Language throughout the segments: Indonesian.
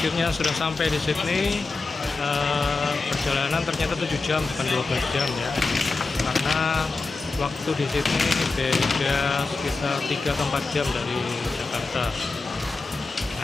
yang sudah sampai di Sydney. Eh, perjalanan ternyata 7 jam bukan 12 jam ya. Karena waktu di Sydney beda sekitar 3 atau 4 jam dari Jakarta.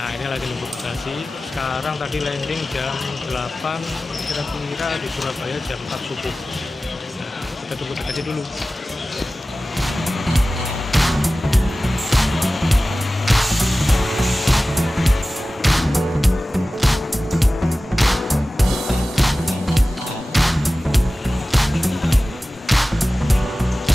Nah ini lagi nunggu bagasi. Sekarang tadi landing jam 8 kira-kira di Surabaya jam 4 subuh. Nah, kita tunggu bagasi dulu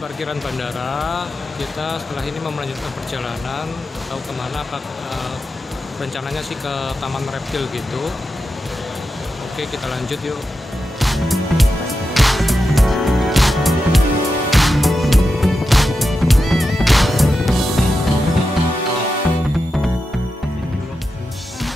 parkiran bandara kita setelah ini mau melanjutkan perjalanan tahu ke mana apa eh, rencananya sih ke taman reptil gitu. Oke kita lanjut yuk.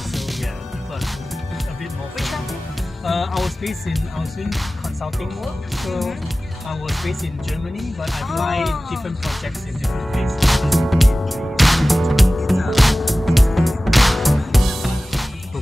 So yeah, but a bit more. Uh, I was based in doing consulting. Work, so I was based in Germany, but I fly different projects in different places.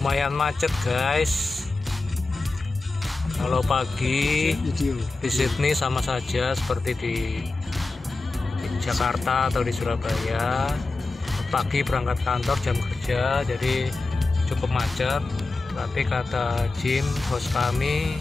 lumayan macet guys. Kalau pagi di Sydney sama saja seperti di, di Jakarta atau di Surabaya. Pagi berangkat kantor jam kerja jadi cukup macet. Tapi kata Jim host kami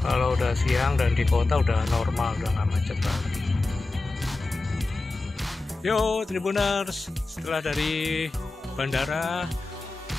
kalau udah siang dan di kota udah normal udah nggak macet lagi. Yo Tribuners. Setelah dari bandara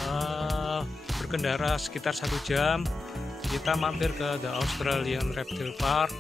eh, berkendara sekitar satu jam kita mampir ke The Australian Reptile Park.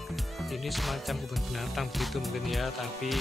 Ini semacam kebun binatang begitu mungkin ya tapi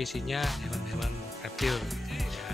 isinya hewan-hewan reptil. Ya.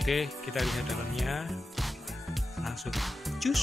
oke kita lihat dalamnya. Langsung cus